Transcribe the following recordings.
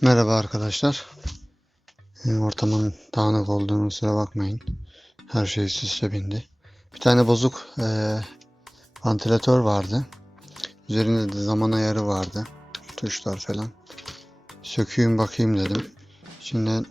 Merhaba arkadaşlar. Ortamın dağınık olduğunu kusura bakmayın. Her şey üst bindi. Bir tane bozuk eee vantilatör vardı. Üzerinde de zaman ayarı vardı. Tuşlar falan. Sökeyim bakayım dedim. İçinden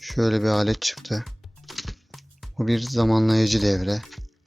şöyle bir alet çıktı. Bu bir zamanlayıcı devre.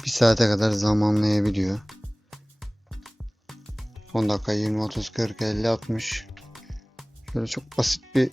Bir saate kadar zamanlayabiliyor. 10 dakika, 20, 30, 40, 50, 60. Şöyle çok basit bir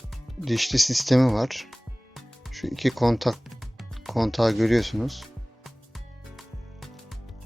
dişli sistemi var. Şu iki kontak kontağı görüyorsunuz.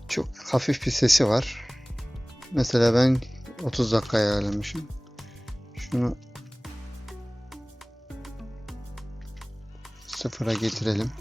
Çok hafif bir sesi var. Mesela ben 30 dakika ayarlamışım. Şunu sıfıra getirelim.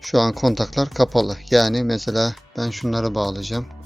Şu an kontaklar kapalı. Yani mesela ben şunları bağlayacağım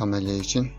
kamelya için.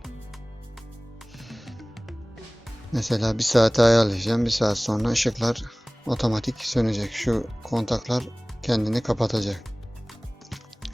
Mesela bir saate ayarlayacağım. Bir saat sonra ışıklar otomatik sönecek. Şu kontaklar kendini kapatacak.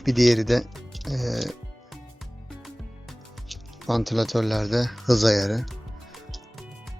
Bir diğeri de eee vantilatörlerde hız ayarı.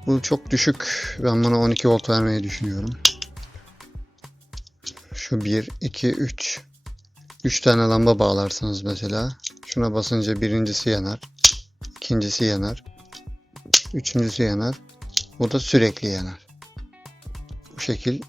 Bu çok düşük. Ben buna 12 volt vermeyi düşünüyorum. Şu 1, 2, 3. 3 tane lamba bağlarsınız mesela. Şuna basınca birincisi yanar. ikincisi yanar. Üçüncüsü yanar. Bu da sürekli yanar. Bu şekil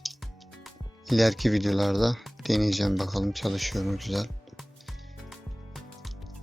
ileriki videolarda deneyeceğim bakalım çalışıyor mu güzel.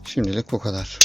Şimdilik bu kadar.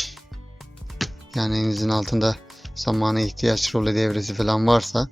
Yani elinizin altında zamana ihtiyaç rolü devresi falan varsa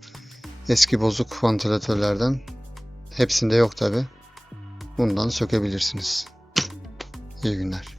eski bozuk vantilatörlerden hepsinde yok tabi. Bundan sökebilirsiniz. İyi günler.